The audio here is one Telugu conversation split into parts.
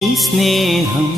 స్నేహం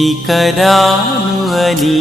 ఇకరాను అని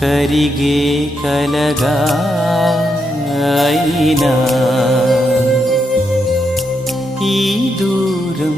కరిగే కలగా అయినా ఈ దూరం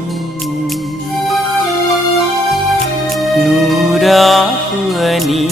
నూరాకు అని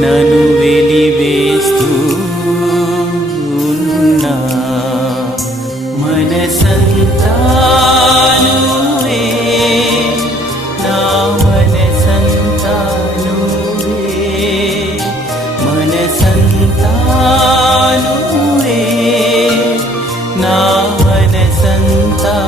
నను మనసంతానువే నా మనసంతానువే మనసంతానువే నా మనసంతానువే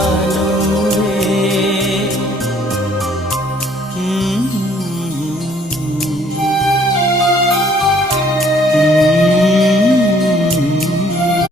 Mm-hmm.